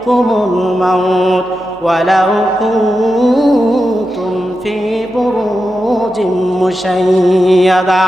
يدرككم الموت ولو كنتم في بروج مشيدة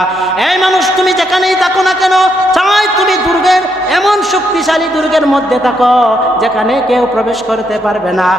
এই মানুষ তুমি যেখানেই থাকো না কেন চাই তুমি দুর্গের এমন শক্তিশালী দুর্গের মধ্যে থাকো, যেখানে কেউ প্রবেশ করতে পারবে না।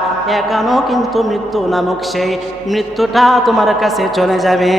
এখানেও কিন্তু মৃত্যু নামক সেই মৃত্যুটা তোমার কাছে চলে যাবে।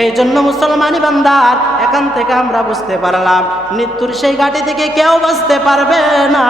এই জন্য মুসলমানি বান্দার এখান থেকে আমরা বুঝতে পারলাম, মৃত্যুর সেই ঘাটি থেকে কেউ বাঁচতে পারবে না।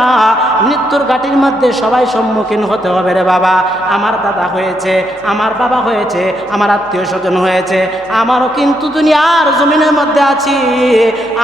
মৃত্যুর ঘাটির মধ্যে সবাই সম্মুখীন হতে হবে রে বাবা। আমার দাদা হয়েছে, আমার বাবা হয়েছে, আমার আত্মীয় স্বজন হয়েছে, আমারও কিন্তু দুনিয়ার জমিনের মধ্যে আছি।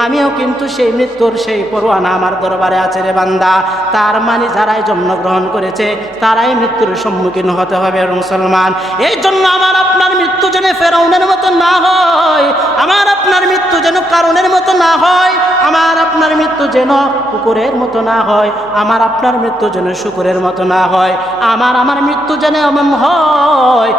আমিও কিন্তু সেই মৃত্যুর সেই পরোয়ানা আমার দরবারে আছে রে বান্দা। তার মানে যারাই জন্মগ্রহণ করেছে, তারাই মৃত্যুর সম্মুখীন হতে হবে মুসলমান। এই জন্য আমার আপনার মৃত্যু যেন ফেরাউনের মতো না হয়, আমার আপনার মৃত্যু যেন কারণের মতো না হয়, আমার আপনার মৃত্যু যেন কুকুরের মতো না হয়, আমার আপনার মৃত্যু যেন শুকুরের মতো না হয়, আমার আমার মৃত্যু যেন এমন হয়,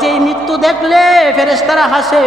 যেই মৃত্যু দেখলে ফেরেশতারা হাসে,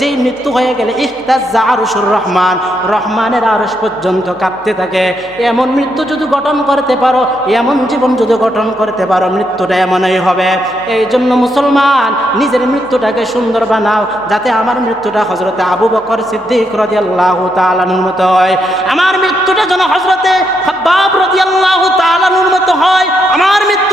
যেই মৃত্যু হয়ে গেলে ইহতাজ্জা আরশুর রহমান, রহমানের আরশ পর্যন্ত কাঁপতে থাকে। এমন মৃত্যু যদি গঠন করতে পারো, এমন জীবন যদি গঠন করতে পারো, মৃত্যুটা এমনই হবে। এই জন্য মুসলমান, নিজের মৃত্যুটাকে সুন্দর বানাও, যাতে আমার মৃত্যুটা হজরতে আবু বকর সিদ্দিক রাদিয়াল্লাহু তাআলার মতো হয়। আমার মৃত্যুটা যেন হজরতে হব্বাব রদি আল্লাহ তাআলার মতো হয়, আমার মৃত্যু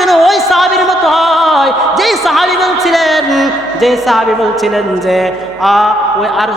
যেন ওই সাহাবীর মতো হয়। যেই সাহাবী বলছিলেন যে সাহাবী বলছিলেন যে ওই আর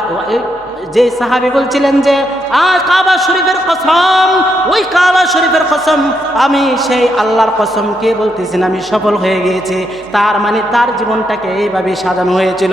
যে সাহাবী বলছিলেন যে, আ, কাবা শরীফের কসম, ওই কাবা শরীফের কসম, আমি সেই আল্লাহর কসম কে বলতেছেন আমি সফল হয়ে গিয়েছি। তার মানে তার জীবনটাকে এইভাবে সাজানো হয়েছিল।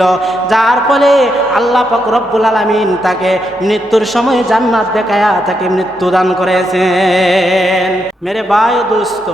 যার ফলে আল্লাহ পাক রব্বুল আলামিন তাকে মৃত্যুর সময় জান্নাত দেখায়া তাকে মৃত্যু দান করেছেন। মেরে ভাই, দোস্ত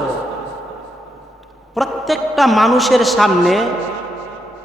প্রত্যেকটা মানুষের সামনে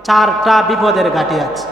চারটা বিপদের ঘাটি আছে।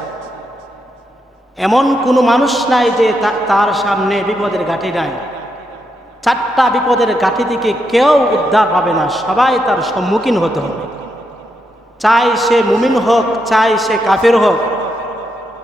এমন কোনো মানুষ নাই যে তার সামনে বিপদের ঘাটি নাই। চারটা বিপদের ঘাটি থেকে কেউ উদ্ধার হবে না, সবাই তার সম্মুখীন হতে হবে। চাই সে মুমিন হোক, চাই সে কাফের হোক,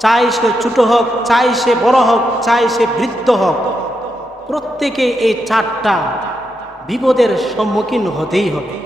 চাই সে ছোট হোক, চাই সে বড় হোক, চাই সে বৃদ্ধ হোক, প্রত্যেকে এই চারটা বিপদের সম্মুখীন হতেই হবে।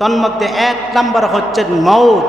তন্মধ্যে এক নম্বর হচ্ছেন মৌত,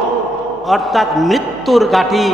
অর্থাৎ মৃত্যুর গাঠি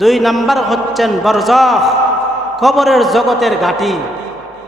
দুই নম্বর হচ্ছেন বরজখ কবরের জগতের গাঠি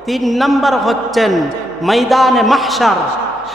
তিন নম্বর হচ্ছেন ময়দানে মাহসার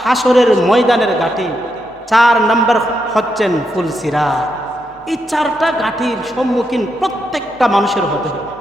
হাসরের ময়দানের গাঠি চার নম্বর হচ্ছেন ফুলসিরা। এই চারটা গাঠির সম্মুখীন প্রত্যেকটা মানুষের হতে হবে।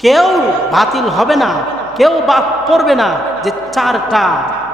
কেউ বাতিল হবে না, কেউ বাদ পড়বে না যে চারটা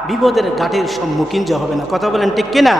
বিপদের গাঠির সম্মুখীন যে হবে না কথা বলেন ঠিক কিনা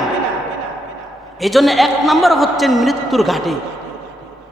এই জন্য এক নম্বর হচ্ছেন মৃত্যুর ঘাটি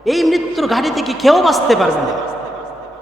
এই মৃত্যুর ঘাটি থেকে কেউ বাঁচতে পারবে না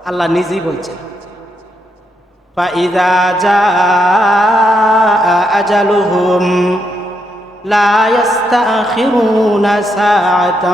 আল্লাহ নিজেই বলছেন فإذا جاء أجلهم لا يستأخرون ساعة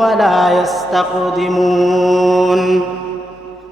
ولا يستقدمون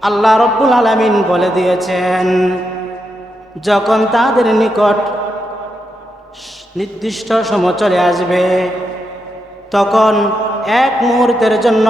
আল্লাহ রব্বুল আলামিন বলে দিয়েছেন যখন তাদের নিকট নির্দিষ্ট সময় চলে আসবে, তখন এক মুহূর্তের জন্য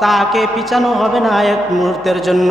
তাকে পিছানো হবে না, এক মুহূর্তের জন্য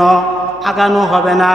আগানো হবে না।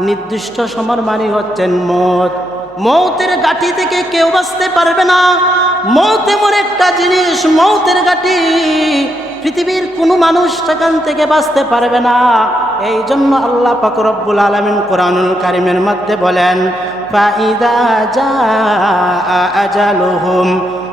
নির্দিষ্ট সময় মানে হচ্ছেন মত। মৌতের গাঠি থেকে কেউ বাঁচতে পারবে না। মৌতে এমন একটা জিনিস, মৌতের গাঠি পৃথিবীর কোনো মানুষ সেখান থেকে বাঁচতে পারবে না এই জন্য আল্লাহ পাক রব্বুল আলমিন কোরআনুল কারিমের মধ্যে বলেন فإذا جاء أجلهم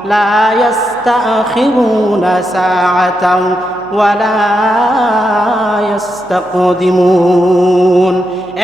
لا يستأخرون ساعة ولا يستقدمون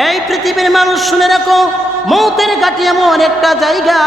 এই পৃথিবীর মানুষ শুনে রাখো মৌতের গাটি এমন একটা জায়গা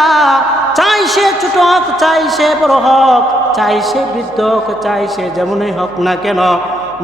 চাই সে ছোট হোক চাই সে বড় হোক, চাই সে বৃদ্ধ হোক, চাই সে যেমনই হোক না কেন,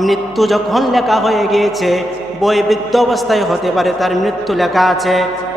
মৃত্যু যখন লেখা হয়ে গিয়েছে, বই বৃদ্ধ অবস্থায় হতে পারে তার মৃত্যু লেখা আছে,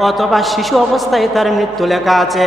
অথবা শিশু অবস্থায় তার মৃত্যু লেখা আছে,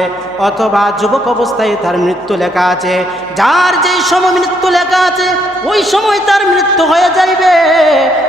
অথবা যুবক অবস্থায় তার মৃত্যু লেখা আছে, যার যেই সময় মৃত্যু লেখা আছে, ওই সময় তার মৃত্যু হয়ে যাইবে।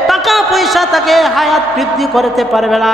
টাকা পয়সা তাকে হায়াত বৃদ্ধি করতে পারবে না।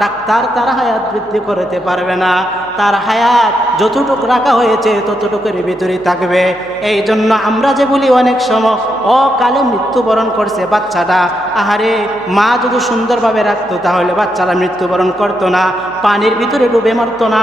ডাক্তার তার হায়াত বৃদ্ধি করতে পারবে না। তার হায়াত যতটুকু রাখা হয়েছে, ততটুকুর ভিতরে থাকবে। এই জন্য আমরা যে বলি অনেক সময়, অকালে মৃত্যুবরণ করছে বাচ্চাটা। আহারে, মা যদি সুন্দরভাবে রাখতো, তাহলে বাচ্চারা মৃত্যুবরণ করতো না। পানির ভিতরে ডুবে মারতো না।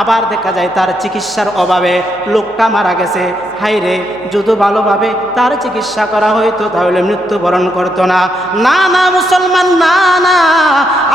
আবার দেখা যায় তার চিকিৎসার অভাবে লোকটা মারা গেছে। হাইরে যদি ভালোভাবে তার চিকিৎসা করা হইতো, তাহলে মৃত্যুবরণ করতো না। না না, মুসলমান, না না।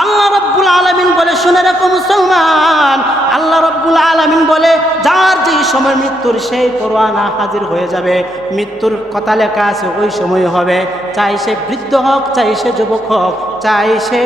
আল্লাহ রব্বুল আলমিন বলে, শুনে রাখো মুসলমান। আল্লাহ রব্বুল আলমিন বলে, যার যেই সময় মৃত্যুর সেই পরোয়ানা হাজির হয়ে যাবে, মৃত্যুর কথা লেখা আছে ওই সময় হবে। চাই সে বৃদ্ধ হোক, চাই সে যুবক হোক, চাই সে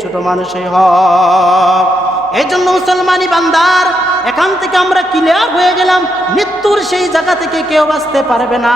ছোট মানুষই হোক। এই জন্য মুসলমানি বান্দার, এখান থেকে আমরা ক্লিয়ার হয়ে গেলাম, মৃত্যুর সেই জায়গা থেকে কেউ বাঁচতে পারবে না,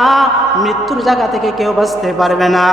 মৃত্যুর জায়গা থেকে কেউ বাঁচতে পারবে না।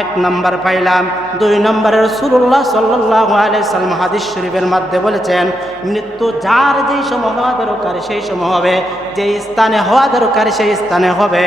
এক নম্বর পাইলাম, দুই নম্বরের সুরুল্লাহ সাল্লাহ সাল্লাম হাদিস শরীফের মধ্যে বলেছেন, মৃত্যু যার যেই সময় হওয়া দরকার সেই সময় হবে, যেই স্থানে হওয়া দরকার সেই স্থানে হবে।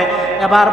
এবার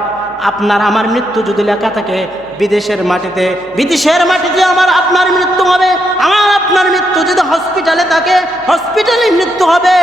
আপনার আমার মৃত্যু যদি লেখা থাকে, বিদেশের মাটিতে বিদেশের মাটিতে আমার আপনার মৃত্যু হবে। আমার আপনার মৃত্যু যদি হসপিটালে থাকে হসপিটালে মৃত্যু হবে।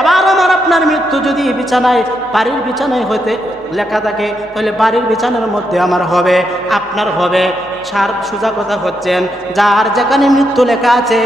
আবার আমার আপনার মৃত্যু যদি বিছানায়, বাড়ির বিছানায় হইতে লেখা থাকে, তাহলে বাড়ির বিছানার মধ্যে আমার হবে, আপনার হবে। সার সোজা কথা হচ্ছেন, যার যেখানে মৃত্যু লেখা আছে,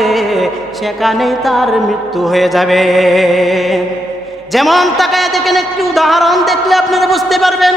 সেখানেই তার মৃত্যু হয়ে যাবে। যেমন তাকায় দেখেন, একটি উদাহরণ দেখলে আপনারা বুঝতে পারবেন।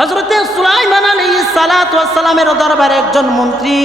হজরতে সুলাইমান আলী সালামের দরবারে একজন মন্ত্রী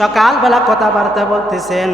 সকালবেলা কথাবার্তা বলতেছেন।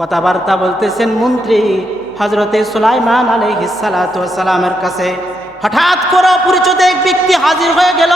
কথাবার্তা বলতেছেন মন্ত্রী হজরতে সুলাইমান আলী সালামের কাছে। হঠাৎ করে অপরিচিত এক ব্যক্তি হাজির হয়ে গেল।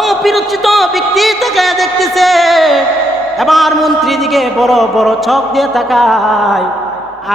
ও পরিচিত ব্যক্তি থেকে দেখতেছে, এবার মন্ত্রী দিকে বড় বড় চোখ দিয়ে তাকায়।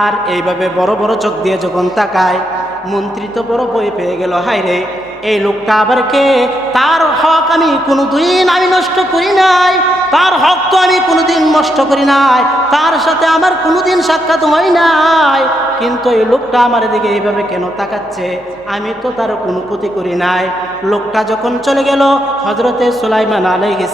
আর এইভাবে বড় বড় চোখ দিয়ে যখন তাকায় মন্ত্রী তো বড় বই পেয়ে গেল হাই রে। এই লোকটা আবার কে? তার হক আমি কোনোদিন আমি নষ্ট করি নাই। তার হক তো আমি কোনোদিন নষ্ট করি নাই। তার সাথে আমার কোনোদিন সাক্ষাৎ হয় নাই। কিন্তু এই লোকটা আমার দিকে এইভাবে কেন তাকাচ্ছে? আমি তো তার কোনো ক্ষতি করি নাই। লোকটা যখন চলে গেল হজরতে সুলাইমান আলহি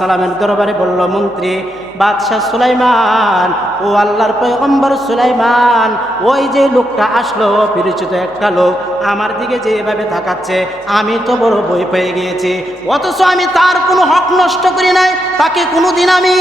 সালামের দরবারে বলল, মন্ত্রী, বাদশাহ সুলাইমান, ও আল্লাহর পয়গম্বর সুলাইমান, ওই যে লোকটা আসলো, পরিচিত একটা লোক, আমার দিকে যে এভাবে তাকাচ্ছে, আমি তো বড় বই পেয়ে গিয়েছি। অথচ আমি তার কোনো হক নষ্ট করি নাই, তাকে কোনোদিন আমি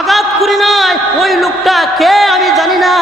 আঘাত করি নাই। ওই লোকটা কে আমি জানি না।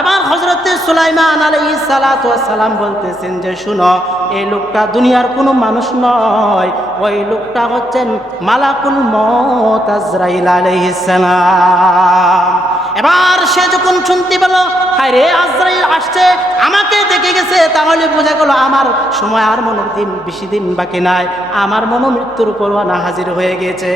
এবার হজরতে সুলাইমান আলাই সালাম বলতেছেন যে, শুনো, এই লোকটা দুনিয়ার কোনো মানুষ নয়। ওই লোকটা হচ্ছেন মালাকুল মত আজরাইল আলাইহিসসালাম এবার সে যখন শুনতে পেল হায় রে আজরাইল আসছে, আমাকে দেখে গেছে, তাহলে বোঝা গেল আমার সময় আর মনে দিন, বেশি দিন বাকি নাই। আমার মনো মৃত্যুর পরোয়ানা হাজির হয়ে গেছে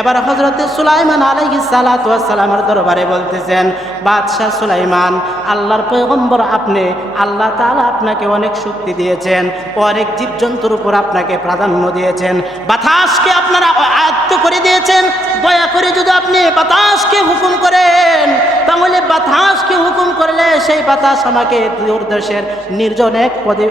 এবার হজরতে সুলাইমান আলাইহি সালামের দরবারে বলতেছেন, বাদশাহ সুলাইমান, আল্লাহর পয়গম্বর আপনি, আল্লাহ তালা আপনাকে অনেক শক্তি দিয়েছেন, অনেক জীবজন্তুর উপর আপনাকে প্রাধান্য দিয়েছেন। বাতাসকে আপনারা আয়ত্ত করে দিয়েছেন। দয়া করে যদি আপনি বাতাসকে হুকুম করেন তাহলে বাতাসকে হুকুম করলে? সেই বাতাস আমাকে দূর দেশের নির্জন এক পদে,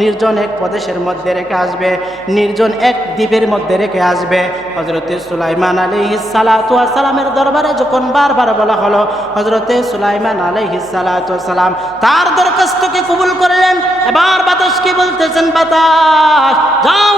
নির্জন এক প্রদেশের মধ্যে রেখে আসবে। নির্জন এক দ্বীপের মধ্যে রেখে আসবে। হজরতে সুলাইমান আলী সালামের দরবারে যখন বারবার বলা হলো হজরতে সুলাইমান আলী সালাম তার দরখাস্তকে কবুল করলেন? এবার বাতাসকে বলতেছেন? বাতাস, যাও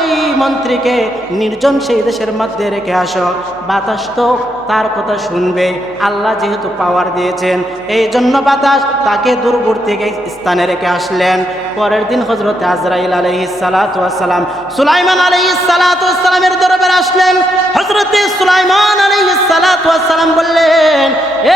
সেই মন্ত্রীকে নির্জন সেই দেশের মধ্যে রেখে আসো। বাতাস তো তার কথা শুনবে। আল্লাহ যেহেতু পাওয়ার দিয়েছেন এই জন্য বাতাস তাকে দূরবর্তী স্থানে রেখে আসলেন। পরের দিন হজরত আজরাইল আলহি সালাম সুলাইমান আলহি সালামের দরবারে আসলেন। হজরতে সুলাইমান আলহি সালাম বললেন,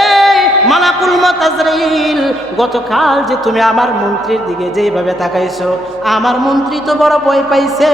এই মালাকুল মত আজরাইল, গতকাল যে তুমি আমার মন্ত্রীর দিকে যেইভাবে তাকাইছো, আমার মন্ত্রী তো বড় বই পাইছে,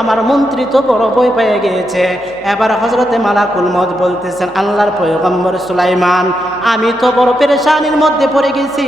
আমার মন্ত্রী তো বড় বই পেয়ে গিয়েছে। এবার হজরতে মালাকুল মত বলতেছেন, আল্লাহর পয়গম্বর সুলাইমান, আমি তো বড় পেরেশানির মধ্যে পড়ে গেছি,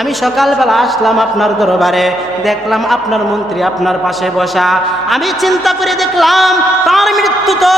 আমি সকালবেলা আসলাম আপনার দরবারে, দেখলাম আপনার মন্ত্রী আপনার পাশে বসা। আমি চিন্তা করে দেখলাম, তার মৃত্যু তো,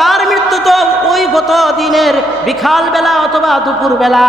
তার মৃত্যু তো ওই গত দিনের বিকাল বেলা অথবা দুপুরবেলা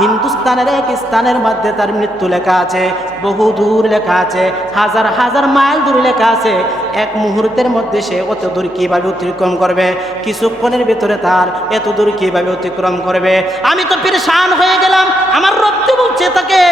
হিন্দুস্তানের এক স্থানের মধ্যে তার মৃত্যু লেখা আছে বহু দূর লেখা আছে, হাজার হাজার মাইল দূর লেখা আছে। এক মুহূর্তের মধ্যে সে অত দূর কীভাবে অতিক্রম করবে? কিছুক্ষণের ভিতরে তার এত দূর কীভাবে অতিক্রম করবে? আমি তো পেরেশান হয়ে গেলাম। আমার রক্ত বলছে তাকে।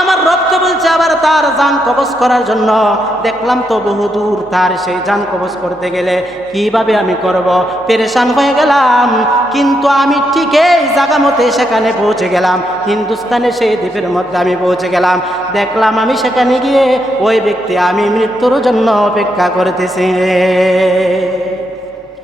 আমার রক্ত বলছে আবার তার যান কবচ করার জন্য। দেখলাম তো বহু দূর তার সেই যান কবচ করতে গেলে কীভাবে আমি করব? পেরেশান হয়ে গেলাম। কিন্তু আমি ঠিক এই জায়গা মতে সেখানে পৌঁছে গেলাম। হিন্দুস্তানের সেই দ্বীপের মধ্যে আমি পৌঁছে গেলাম। দেখলাম আমি সেখানে গিয়ে ওই ব্যক্তি আমি মৃত্যুর জন্য অপেক্ষা করতেছি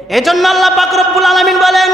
এই জন্য আল্লাহ পাক রব্বুল আলামিন বলেন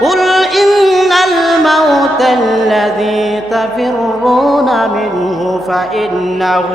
قل إن الموت الذي تفرون منه فإنه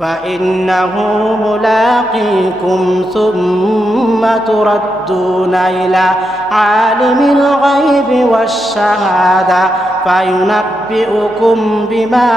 فإنه ملاقيكم ثم تردون إلى عالم الغيب والشهادة فينبئكم بما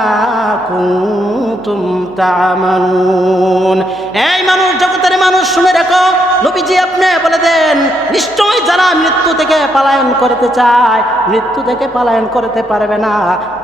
كنتم تعملون এই মানুষ জগতের মানুষ শুনে রাখো নবীজি আপনি বলে দেন নিশ্চয় যারা মৃত্যু থেকে পালায়ন করতে চায় মৃত্যু থেকে পালায়ন করতে পারবে না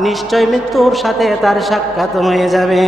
নিশ্চয় মৃত্যুর সাথে তার সাক্ষাৎ হয়ে যাবে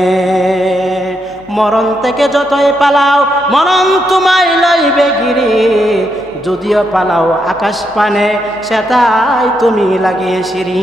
মরণ থেকে যতই পালাও, মরণ তোমায় লইবে গিরি। যদিও পালাও আকাশ পানে, সেটাই তুমি লাগিয়ে সিঁড়ি।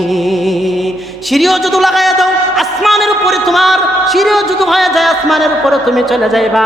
সিঁড়িও যদি লাগাইয়া দাও, আসমানের উপরে তোমার, সিঁড়িও যদি হয়ে যায়, আসমানের উপরে তুমি চলে যাইবা।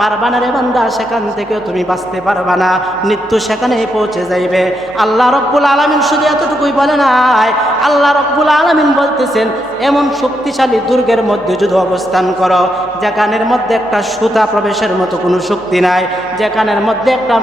পারবা না রে বান্দা, সেখান থেকে তুমি বাঁচতে পারবা না। মৃত্যু সেখানেই পৌঁছে যাইবে। আল্লাহ রব্বুল আলমিন শুধু এতটুকুই বলে নাই আল্লাহ রব্বুল আলমিন বলতেছেন, এমন শক্তিশালী দুর্গের মধ্যে যদি অবস্থান করো, যেখানের মধ্যে একটা সুতা প্রবেশের মতো কোনো শক্তি নাই, যেখানের মধ্যে একটা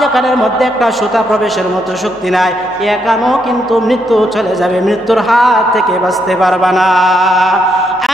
যেখানের মধ্যে একটা সুতা প্রবেশের মতো শক্তি নাই, এখানেও কিন্তু মৃত্যু চলে যাবে, মৃত্যুর হাত থেকে বাঁচতে পারবা না।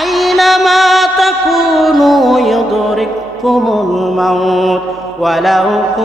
আইনামা তাকুনু ইউদরিকুমুল মাউত, ওয়ালাউ ফি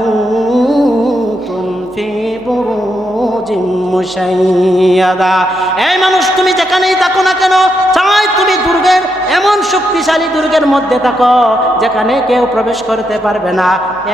এই মানুষ তুমি যেখানেই থাকো না কেন চাই তুমি দুর্গের এমন শক্তিশালী দুর্গের মধ্যে থাকো, যেখানে কেউ প্রবেশ করতে পারবে না।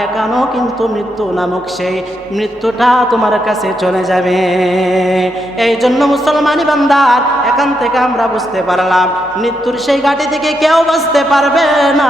এখানেও কিন্তু মৃত্যু নামক সেই মৃত্যুটা তোমার কাছে চলে যাবে। এই জন্য মুসলমানি বান্দার, এখান থেকে আমরা বুঝতে পারলাম, মৃত্যুর সেই ঘাটি থেকে কেউ বাঁচতে পারবে না।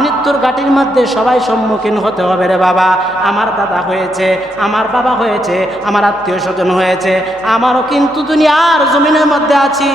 মৃত্যুর ঘাটির মধ্যে সবাই সম্মুখীন হতে হবে রে বাবা। আমার দাদা হয়েছে, আমার বাবা হয়েছে, আমার আত্মীয় স্বজন হয়েছে, আমারও কিন্তু দুনিয়ার জমিনের মধ্যে আছি,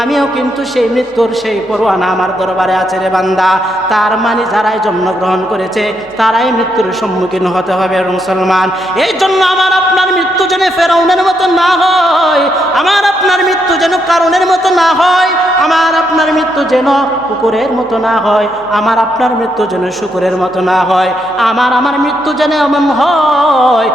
আমিও কিন্তু সেই মৃত্যুর সেই পরোয়ানা আমার দরবারে আছে রে বান্দা। তার মানে যারাই জন্মগ্রহণ করেছে, তারাই মৃত্যুর সম্মুখীন হতে হবে মুসলমান। এই জন্য আমার আপনার মৃত্যু যেন ফেরাউনের মতো না হয়, আমার আপনার মৃত্যু যেন কারণের মতো না হয়, আমার আপনার মৃত্যু যেন কুকুরের মতো না হয়, আমার আপনার মৃত্যু যেন শুকুরের মতো না হয়, আমার আমার মৃত্যু যেন এমন হয়,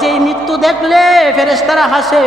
যেই মৃত্যু দেখলে ফেরেশতারা হাসে,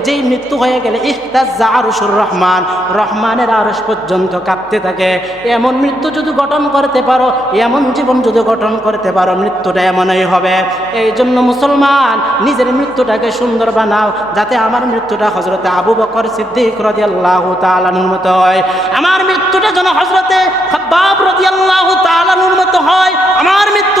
যেই মৃত্যু হয়ে গেলে ইহতাজ্জা আরশুর রহমান, রহমানের আরশ পর্যন্ত কাঁপতে থাকে। এমন মৃত্যু যদি গঠন করতে পারো, এমন জীবন যদি গঠন করতে পারো, মৃত্যুটা এমনই হবে। এই জন্য মুসলমান, নিজের মৃত্যুটাকে সুন্দর বানাও, যাতে আমার মৃত্যুটা হজরতে আবু বকর সিদ্দিক রাদিয়াল্লাহু তাআলার মতো হয়। আমার মৃত্যুটা যেন হজরতে খাব্বাব রাদিয়াল্লাহু তাআলার মতো হয়, আমার মৃত্যু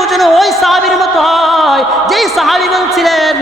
যেন ওই সাহাবীর মতো হয়। যেই সাহাবী বলছিলেন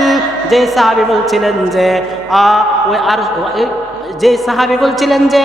যে সাহাবী বলছিলেন যে ওই আর যে সাহাবি বলছিলেন যে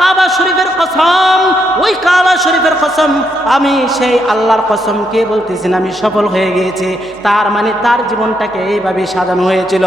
কাবা শরীফের কসম, ওই কাবা শরীফের কসম, আমি সেই আল্লাহর কসম কে বলতেছেন আমি সফল হয়ে গিয়েছি। তার মানে তার জীবনটাকে এইভাবে সাজানো হয়েছিল।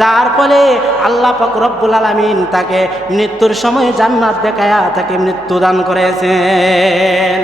যার ফলে আল্লাহ পাক রব্বুল আলামিন তাকে মৃত্যুর সময় জান্নাত দেখায়া তাকে মৃত্যু দান করেছেন।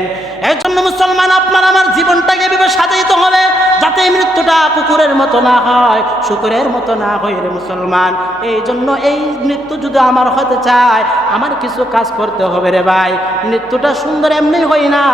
এই জন্য মুসলমান, আপনার আমার জীবনটাকে এভাবে সাজাইতে হবে যাতে এই মৃত্যুটা কুকুরের মতো না হয়, শুকুরের মতো না হয় রে মুসলমান। এই জন্য এই মৃত্যু যদি আমার হতে চায়, আমার কিছু কাজ করতে হবে রে ভাই। মৃত্যুটা সুন্দর এমনি হয় না।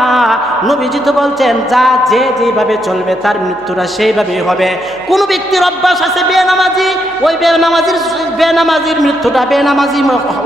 নবীজি তো বলছেন, যা যে যেভাবে চলবে, তার মৃত্যুটা সেইভাবেই হবে। কোন ব্যক্তির অভ্যাস আছে বেনামাজি? ওই বেনামাজির বেনামাজির মৃত্যুটা বেনামাজি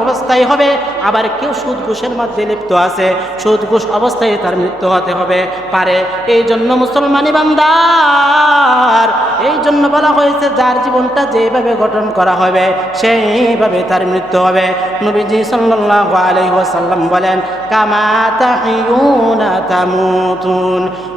অবস্থায় হবে। আবার কেউ সুদ ঘুষের মধ্যে লিপ্ত আছে। সুদ ঘুষ অবস্থায় তার মৃত্যু হতে হবে পারে। এই জন্য মুসলমানি বান্দার, এই জন্য বলা হয়েছে, যার জীবনটা যেভাবে গঠন করা হবে, সেইভাবে তার মৃত্যু হবে। নবীজি সাল্লাল্লাহু আলাইহি ওয়াসাল্লাম বলেন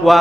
ওয়া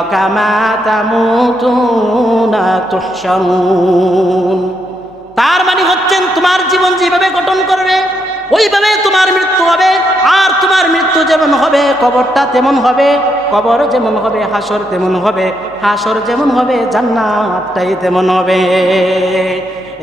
তার মানে হচ্ছেন, তোমার জীবন যেভাবে গঠন করবে ওইভাবে তোমার মৃত্যু হবে, আর তোমার মৃত্যু যেমন হবে, কবরটা তেমন হবে, কবর যেমন হবে, হাসর তেমন হবে, হাসর যেমন হবে, জান্নাতটাই তেমন হবে।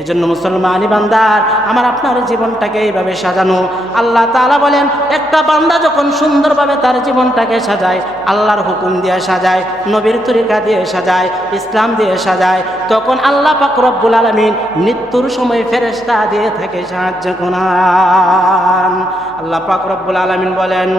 এজন্য মুসলমান বান্দার, আমার আপনার জীবনটাকে এইভাবে সাজানো। আল্লাহ তাআলা বলেন, একটা বান্দা যখন সুন্দরভাবে তার জীবনটাকে সাজায়, আল্লাহর হুকুম দিয়ে সাজায়, নবীর তরিকা দিয়ে সাজায়, ইসলাম দিয়ে সাজায়, তখন আল্লাহ পাক রব্বুল আলামিন মৃত্যুর সময় ফেরেশতা দিয়ে থাকে সাহায্য কোনান আল্লাহ পাক রব্বুল আলামিন বলেন,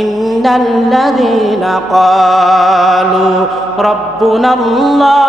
ইন্নাল্লাযীনা ক্বালু রাব্বুনাল্লাহ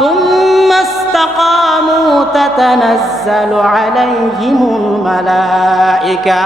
সুম্মা استقاموا تتنزل عليهم الملائكة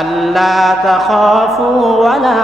ألا تخافوا ولا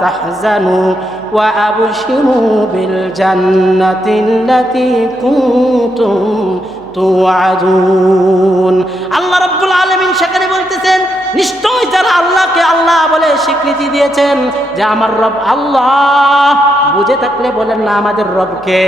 تحزنوا وأبشروا بالجنة التي كنتم توعدون আল্লাহ রব্বুল আলমিন সেখানে বলতেছেন নিশ্চয় যারা আল্লাহকে আল্লাহ বলে স্বীকৃতি দিয়েছেন যে আমার রব আল্লাহ বুঝে থাকলে বলেন না আমাদের রবকে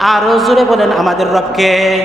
আরও জোরে বলেন, আমাদের রবকে।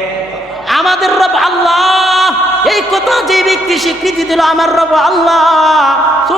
আমাদের রব আল্লাহ। এই কথা যে ব্যক্তি স্বীকৃতি দিল, আমার রব আল্লাহ।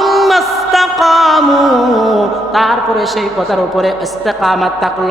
তারপরে সেই কথার উপরে ইস্তেকামাত থাকল।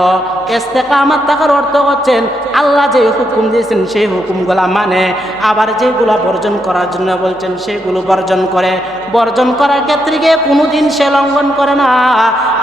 ইস্তেকামাত থাকার অর্থ হচ্ছেন আল্লাহ যে হুকুম দিয়েছেন সেই হুকুমগুলা মানে। আবার যেগুলো বর্জন করার জন্য বলছেন, সেগুলো বর্জন করে। বর্জন করার ক্ষেত্রে গিয়ে কোনোদিন সে লঙ্ঘন করে না।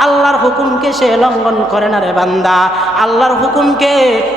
আল্লাহর হুকুমকে সে লঙ্ঘন করে না রে বান্দা। আল্লাহর হুকুমকে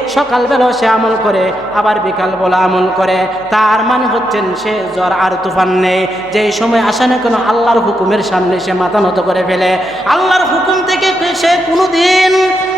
সকালবেলা সে আমল করে, আবার বিকাল বেলা আমল করে। তার মানে হচ্ছেন, সে জ্বর আর তুফান নেই। যেই সময় আসে না কেন, আল্লাহর হুকুমের সামনে সে মাথা নত করে ফেলে। আল্লাহর হুকুম থেকে সে কোনোদিন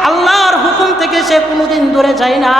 আল্লাহর হুকুম থেকে সে কোনোদিন দূরে যায় না।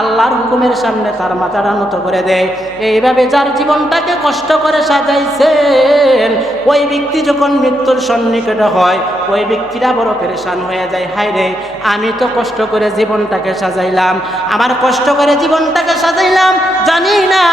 আল্লাহর হুকুমের সামনে তার মাথাটা নত করে দেয়। এইভাবে যার জীবনটাকে কষ্ট করে সাজাইছেন, ওই ব্যক্তি যখন মৃত্যুর সন্নিকট হয়, ওই ব্যক্তিরা বড় পেরেশান হয়ে যায়। হায় রে, আমি তো কষ্ট করে জীবনটাকে সাজাইলাম। আমার কষ্ট করে জীবনটাকে সাজাইলাম, জানি না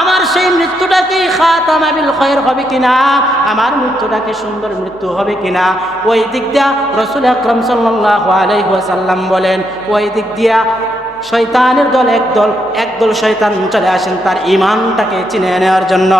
আমার সেই মৃত্যুটা কি খাতামাবিল খয়ের হবে কিনা, আমার মৃত্যুটা কি সুন্দর মৃত্যু হবে কিনা। ওই দিক দিয়া রসুল আকরম আলাইসাল্লাম বলেন, ওই দিক দিয়া শয়তানের দল একদল একদল শয়তান চলে আসেন তার ইমানটাকে চিনে নেওয়ার জন্য।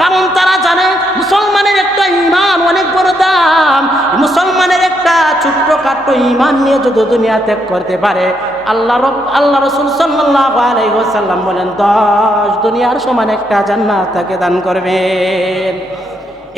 কারণ তারা জানে মুসলমানের একটা ইমান অনেক বড় দাম। মুসলমানের একটা ছোট্ট কাট্ট ইমান নিয়ে যদি দুনিয়া ত্যাগ করতে পারে, আল্লাহ রব, আল্লাহ রসুল সাল্লাহ আলাইসাল্লাম বলেন, দশ দুনিয়ার সমান একটা জান্নাত তাকে দান করবেন।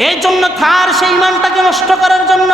এই জন্য থার সেই ইমানটাকে নষ্ট করার জন্য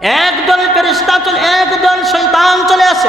একদল ফেরেশতা চলে একদল শৈতান চলে আসে।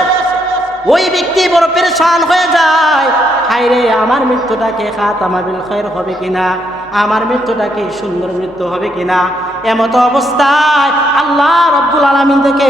ওই ব্যক্তি বড় পেরেশান হয়ে যায়। হায় রে আমার মৃত্যুটা কে খাতামাবিল খৈর হবে কিনা? আমার মৃত্যুটা কি সুন্দর মৃত্যু হবে কিনা? এমত অবস্থায় আল্লাহ রব্বুল আলমিন থেকে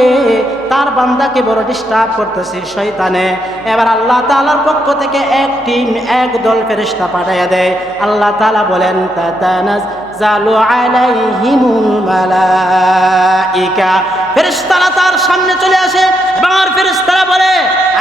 তার বান্দাকে বড় ডিস্টার্ব করতেছে শয়তানে। এবার আল্লাহ তালার পক্ষ থেকে এক টিম এক দল ফেরিস্তা পাঠাইয়া দেয়। আল্লাহ তালা বলেন, তাতানাজ জালু আলাইহিমুল মালাইকা। ফেরেশতারা তার সামনে চলে আসে এবং আর ফেরেশতারা বলে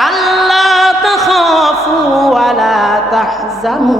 আল্লাহ তাখাফু ওয়ালা তাহজানু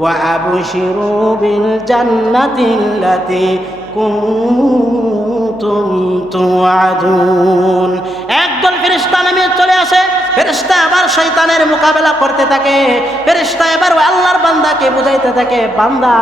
ওয়া আবশিরু বিল জান্নাতিল্লাতী কুনতুম তুআদুন। একদল ফেরেশতা নামে চলে আসে। ফেরেশতা আবার শয়তানের মোকাবেলা করতে থাকে। ফেরেশতা এবার আল্লাহর বান্দাকে বুঝাইতে থাকে, বান্দা,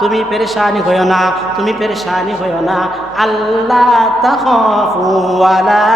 তুমি পেরেশানি হইও না, তুমি পেরেশানি হইও না। আল্লাহ তাখাফু ওয়ালা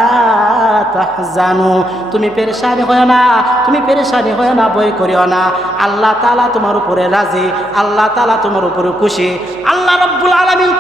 তাহজানু। তুমি পেরেশানি হইও না, তুমি পেরেশানি হইও না, বই করিও না। আল্লাহ তালা তোমার উপরে রাজি, আল্লাহ তালা তোমার উপরে খুশি আল্লাহ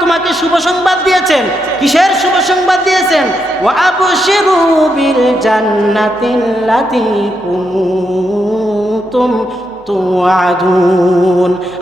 তোমাকে শুভ সংবাদ দিয়েছেন? কিসের শুভ সংবাদ দিয়েছেন?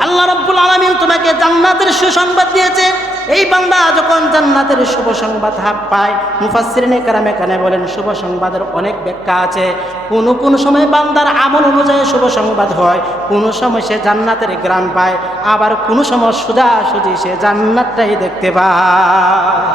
আল্লাহ রব্বুল আলমিন তোমাকে জান্নাতের সুসংবাদ দিয়েছে। এই বান্দা যখন জান্নাতের শুভ সংবাদ হাত পায়, মুফাসসিরিনে কারামে কানে বলেন, শুভ সংবাদের অনেক ব্যাখ্যা আছে। কোনো কোন সময় বান্দার আমল অনুযায়ী শুভ সংবাদ হয়, কোনো সময় সে জান্নাতের গ্রাম পায়, আবার কোনো সময় সোজা সুজি সে জান্নাতটাই দেখতে পায়।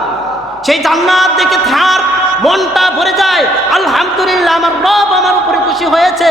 সেই জান্নাত দেখে থার মনটা ভরে যায়, আলহামদুলিল্লাহ, আমার রব আমার উপরে খুশি হয়েছে।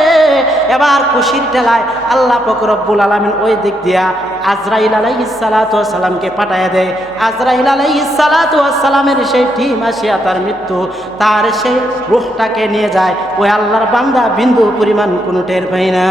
এবার খুশির টেলায় আল্লাহ ফকরব্বুল আলমিন ওই দিক দিয়া আজরাইল আলাইসালাতামকে পাঠায় দেয়। আজরাইল আলাইসালাতামের সেই টিম আসিয়া তার মৃত্যু, তার সেই রুহটাকে নিয়ে যায়। ওই আল্লাহর বান্দা বিন্দু পরিমাণ কোনো টের পাই না।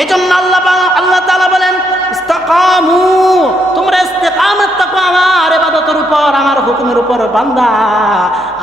এই জন্য আল্লাহ আল্লাহ তালা বলেন, ইস্তাকামু, তোমরা ইস্তেকামত থাকো আমার হুকুমের উপর বান্দা,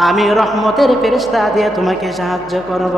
আমি রহমতের ফেরেশতা দিয়ে তোমাকে সাহায্য করব।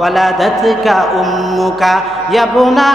ওয়ালাদাতকা উম্মুকা ইয়াবনা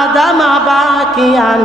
আদম বাকিয়ান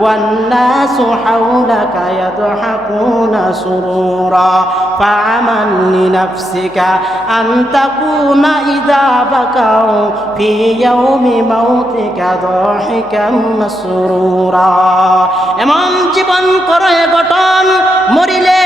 ওয়ান নাসু হাওলাকা ইয়াদহাকুনা সুরুরা ফাআমান লিনাফসিকা আন তাকুনা ইযা বাকাউ ফি ইয়াউমি মাউতিকা দাহিকাম মাসরুরা এমন জীবন করে গঠন, মরিলে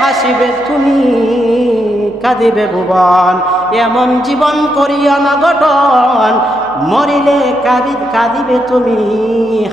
হাসিবে, তুমি কাঁদিবে ভুবন। এমন জীবন করিয়া না গঠন মরিলে কাঁদি কাঁদিবে তুমি,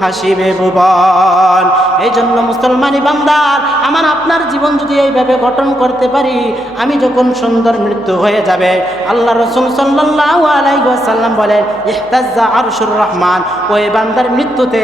হাসিবে ভুবন। এই জন্য মুসলমানি বান্দার আমার আপনার জীবন যদি এইভাবে গঠন করতে পারি, আমি যখন সুন্দর মৃত্যু হয়ে যাবে, আল্লাহ রসুল সাল্লাহ বলেন, ইহতাজ্জা আরশুর রহমান। ওই বান্দার মৃত্যুতে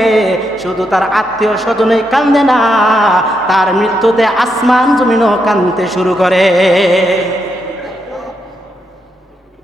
শুধু তার আত্মীয় স্বজনই কান্দে না, তার মৃত্যুতে আসমান জমিনও কান্দতে শুরু করে।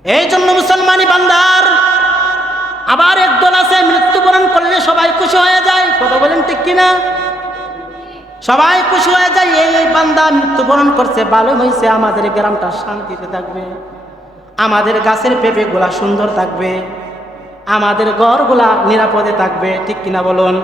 এই জন্য মুসলমানি বান্দার, আবার একদল আছে, মৃত্যুবরণ করলে সবাই খুশি হয়ে যায়। কথা বলেন ঠিক কিনা? সবাই খুশি হয়ে যায়, এই এই বান্দা মৃত্যুবরণ করছে ভালো হয়েছে আমাদের গ্রামটা শান্তিতে থাকবে। আমাদের গাছের পেঁপে গুলা সুন্দর থাকবে। আমাদের ঘরগুলা নিরাপদে থাকবে, ঠিক কিনা বলুন?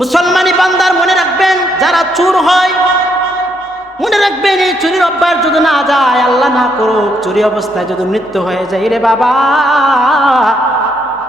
মুসলমানি বান্দার মনে রাখবেন, যারা চুর হয় মনে রাখবেন, এই চুরির অভ্যাস যদি না যায়, আল্লাহ না করুক, চুরি অবস্থায় যদি মৃত্যু হয়ে যায়, রে বাবা,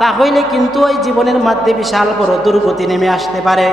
তাহলে কিন্তু ওই জীবনের মধ্যে বিশাল বড় দুর্গতি নেমে আসতে পারে।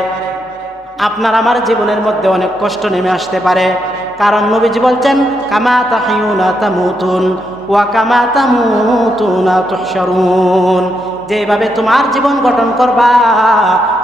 আপনার আমার জীবনের মধ্যে অনেক কষ্ট নেমে আসতে পারে। কারণ নবীজি বলছেন, কামা তাহিউনা তামুতুন ওয়া কামা তামুতুনা তুহশারুন। যেভাবে তোমার জীবন গঠন করবা,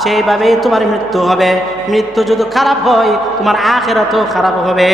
সেইভাবেই তোমার মৃত্যু হবে। মৃত্যু যদি খারাপ হয়, তোমার আখেরাতও খারাপ হবে।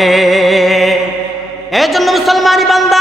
এই জন্য মুসলমানি বান্দার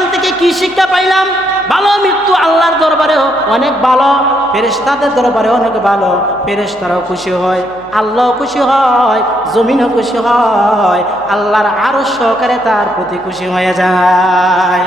সেখান থেকে কি শিক্ষা পাইলাম? ভালো মৃত্যু আল্লাহর দরবারেও অনেক ভালো। ফেরেশতাদের দরবারে অনেক ভালো। ফেরেশতারাও খুশি হয় আল্লাহ খুশি হয়, জমিনও খুশি হয়, আল্লাহর আরও সহকারে তার প্রতি খুশি হয়ে যায়।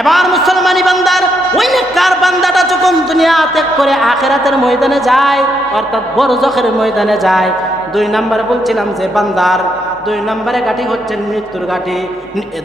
এবার মুসলমানি বান্দার, ওই কার বান্দাটা যখন দুনিয়া ত্যাগ করে আখেরাতের ময়দানে যায়, অর্থাৎ বড় জখের ময়দানে যায়, দুই নম্বরে বলছিলাম যে, বান্দার দুই নম্বরে গাঠি হচ্ছেন মৃত্যুর গাঠি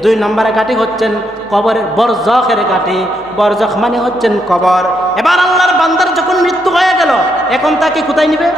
দুই নম্বরে গাঠি হচ্ছেন কবরের বরজখের গাঠি বরজখ মানে হচ্ছেন কবর। এবার আল্লাহর বান্দার যখন মৃত্যু হয়ে গেল, এখন তাকে কোথায় নিবে?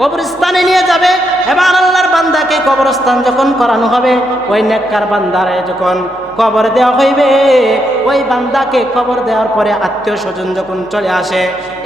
কবরস্থানে নিয়ে যাবে। এবার আল্লাহর বান্দাকে কবরস্থান যখন করানো হবে, ওই নেককার বান্দারে যখন কবর দেওয়া হইবে, ওই বান্দাকে কবর দেওয়ার পরে আত্মীয় স্বজন যখন চলে আসে,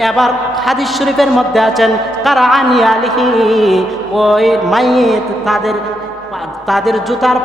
এবার হাদিস শরীফের মধ্যে আছেন কারা আনি আলিহি, ওই মাইত তাদের তাদের জুতার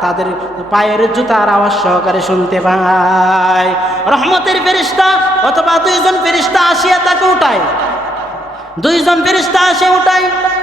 তাদের পায়ের জুতার আওয়াজ সহকারে শুনতে পায়। রহমতের ফেরিস্তা অথবা দুইজন ফেরিস্তা আসিয়া তাকে উঠায়। দুইজন ফেরিস্তা আসে উঠাই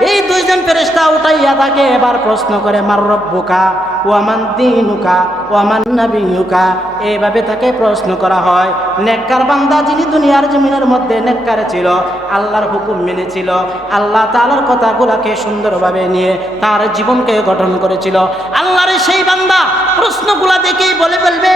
এই দুইজন ফেরিস্তা উঠাইয়া তাকে এবার প্রশ্ন করে, মার রব্বুকা ও আমান দিনুকা ও আমান নাবিউকা এইভাবে তাকে প্রশ্ন করা হয়। নেককার বান্দা যিনি দুনিয়ার জমিনের মধ্যে নেককার ছিল, আল্লাহর হুকুম মেনেছিল আল্লাহ তালার কথাগুলাকে সুন্দরভাবে নিয়ে তার জীবনকে গঠন করেছিল। আল্লাহর সেই বান্দা প্রশ্নগুলা দেখেই বলে ফেলবে,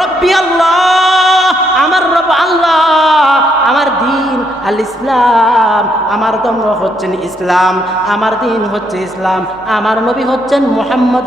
রব্বি আল্লাহ, আমার রব আল্লাহ, আমার দিন আল ইসলাম আমার ধর্ম হচ্ছেন ইসলাম, আমার দিন হচ্ছে ইসলাম, আমার নবী হচ্ছেন মোহাম্মদ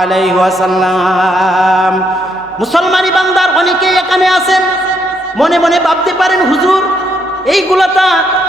আলাইসাল্লাম মুসলমানি বান্দার অনেকেই এখানে আছেন। মনে মনে ভাবতে পারেন, হুজুর এইগুলোটা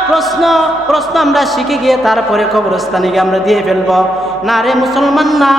প্রশ্ন প্রশ্ন আমরা শিখে গিয়ে তারপরে কবরস্থানে গিয়ে আমরা দিয়ে ফেলব। না রে মুসলমান না,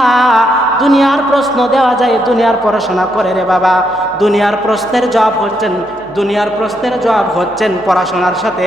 দুনিয়ার প্রশ্ন দেওয়া যায়, দুনিয়ার পড়াশোনা করে রে বাবা। দুনিয়ার প্রশ্নের জবাব হচ্ছেন, দুনিয়ার প্রশ্নের জবাব হচ্ছেন পড়াশোনার সাথে,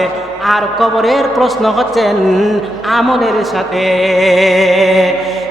আর কবরের প্রশ্ন হচ্ছেন আমলের সাথে।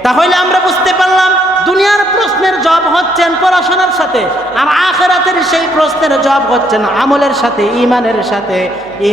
তাহলে আমরা বুঝতে পারলাম দুনিয়ার প্রশ্নের জব হচ্ছেন পড়াশোনার সাথে। আর আখেরাতের সেই প্রশ্নের জব হচ্ছেন আমলের সাথে ইমানের সাথে।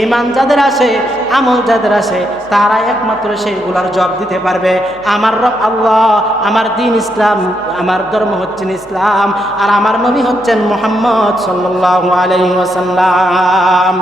ইমান যাদের আসে আমল যাদের আছে, তারা একমাত্র সেইগুলার জবাব দিতে পারবে। আমার রব আল্লাহ, আমার দিন ইসলাম, আমার ধর্ম হচ্ছেন ইসলাম, আর আমার নবী হচ্ছেন মোহাম্মদ সাল্লাল্লাহু আলাইহি ওয়াসাল্লাম।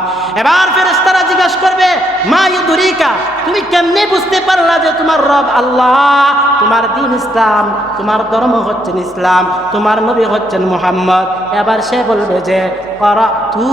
এবার ফেরেশতারা জিজ্ঞাসা করবে, মা ইউদুরিকা, তুমি কেমনে বুঝতে পারলা যে তোমার রব আল্লাহ, তোমার দিন ইসলাম, তোমার ধর্ম হচ্ছেন ইসলাম, তোমার নবী হচ্ছেন মোহাম্মদ? এবার সে বলবে যে করা তু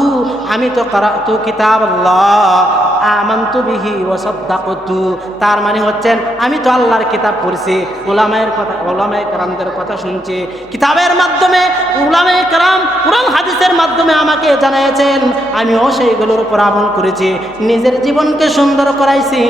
আমি তো করা তু কিতাব আল্লাহ আমান্তু বিহি ও সদ্দাকতু। তার মানে হচ্ছেন, আমি তো আল্লাহর কিতাব পড়ছি ওলামায়ের কথা ওলামায়ে কারামদের কথা শুনছি। কিতাবের মাধ্যমে ওলামায়ে কারাম কোরআন, হাদিসের মাধ্যমে আমাকে জানিয়েছেন, আমিও সেইগুলোর উপর আমল করেছি। নিজের জীবনকে সুন্দর করাইছি,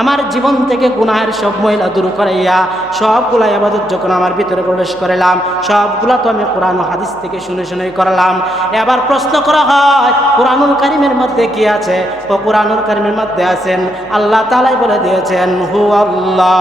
আমার জীবন থেকে গুনাহের সব মহিলা দূর করাইয়া সবগুলা আবাদত যখন আমার ভিতরে প্রবেশ করালাম, সবগুলা তো আমি কোরআন হাদিস থেকে শুনে শুনে করলাম। এবার প্রশ্ন করা হয়, কোরআনুল কারিমের মধ্যে কি আছে? ও কোরআনুল কারিমের মধ্যে আছেন, আল্লাহ তালাই বলে দিয়েছেন হু আল্লাহ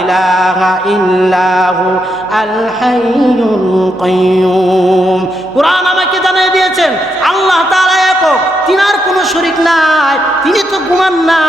ইলাহা ইল্লাহু আল কাইয়্যুম কোরআন আমাকে জানিয়ে দিয়েছেন, আল্লাহ তাআলা একক, তিনার কোনো শরীক নাই, তিনি তো ঘুমান না,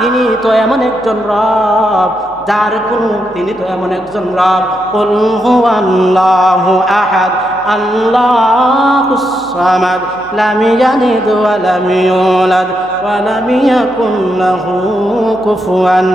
তিনি তো এমন একজন রব। যার কোনো তিনি তো এমন একজন রব। কুল হুয়াল্লাহু আহাদ আল্লাহুস সামাদ, লাম ইয়ালিদ ওয়া লাম ইউলাদ কুফুয়ান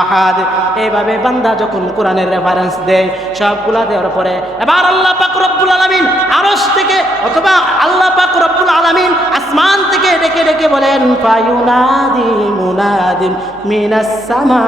আহাদ। এইভাবে বান্দা যখন কোরআনের রেফারেন্স দেয়, সবগুলা দেওয়ার পরে এবার আল্লাহ পাক রব্বুল আলামিন আরশ থেকে অথবা আল্লাহ পাক রব্বুল আলামিন আসমান থেকে ডেকে ডেকে বলেন, ফায়ুনাদি মুনাদিন মিনাস সামা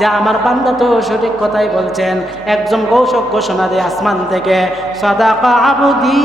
যা আমার বান্দা তো সঠিক কথাই বলছেন। একজন ঘোষক ঘোষণা দেয় আসমান থেকে, সদাকা আবুদি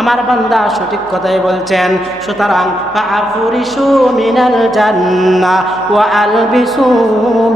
আমার বান্দা সঠিক কথাই বলছেন। সুতরাং ফাফুরিসু মিনাল জান্নাহ ওয়া আলবিসু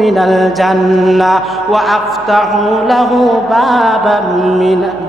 মিনাল জান্নাহ ওয়া আফতাহু লাহু বাবান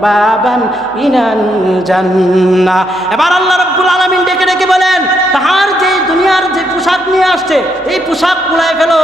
বাবান ইনাল জান্নাহ এবার আল্লাহ রাব্বুল আলামিন ডেকে ডেকে বলেন তাহার যে দুনিয়ার যে পোশাক নিয়ে আসছে, এই পোশাক পুরাই ফেলো।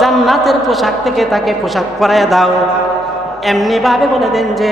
জান্নাতের পোশাক থেকে তাকে পোশাক পরায় দাও। এমনি ভাবে বলে দেন যে,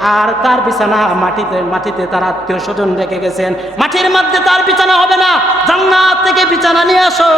আর তার বিছানা মাটিতে মাটিতে তার আত্মীয় স্বজন রেখে গেছেন। মাটির মধ্যে তার বিছানা হবে না। জান্নাত থেকে বিছানা নিয়ে আসো।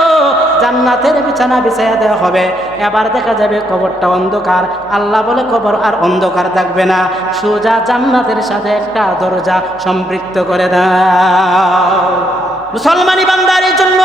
জান্নাতের বিছানা বিছাইয়া দেওয়া হবে। এবার দেখা যাবে কবরটা অন্ধকার। আল্লাহ বলে কবর আর অন্ধকার থাকবে না। সোজা জান্নাতের সাথে একটা দরজা সম্পৃক্ত করে দাও। মুসলমানি বান্দার এই জন্য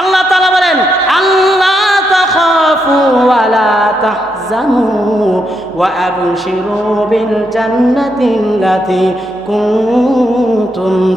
আল্লাহ তালা বলেন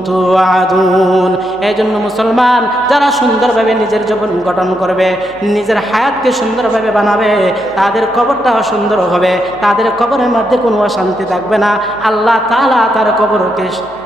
তুআদুন এই জন্য মুসলমান, যারা সুন্দরভাবে নিজের জীবন গঠন করবে, নিজের হায়াতকে সুন্দরভাবে বানাবে, তাদের কবরটাও সুন্দর হবে, তাদের কবরের মধ্যে কোনো অশান্তি থাকবে না, আল্লাহ তালা তার কবরকে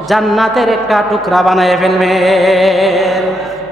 জান্নাতের একটা টুকরা বানায় ফেলবেন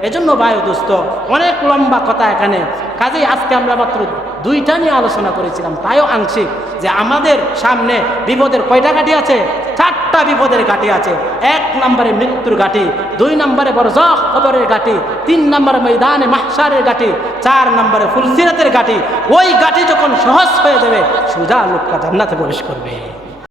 এজন্য বায়ু দোস্ত, অনেক লম্বা কথা এখানে। কাজেই আজকে আমরা মাত্র দুইটা নিয়ে আলোচনা করেছিলাম। তাইও আংশিক যে আমাদের সামনে বিপদের কয়টা ঘাটি আছে? চারটা বিপদের ঘাটি আছে। এক নম্বরে মৃত্যুর ঘাটি, দুই নম্বরে বড় খবরের ঘাটি, তিন নম্বরে ময়দানে মাহসারের ঘাটি, চার নম্বরে ফুলসিরাতের ঘাটি। ওই ঘাটি যখন সহজ হয়ে যাবে, সোজা লোকটা জান্নাতে প্রবেশ করবে।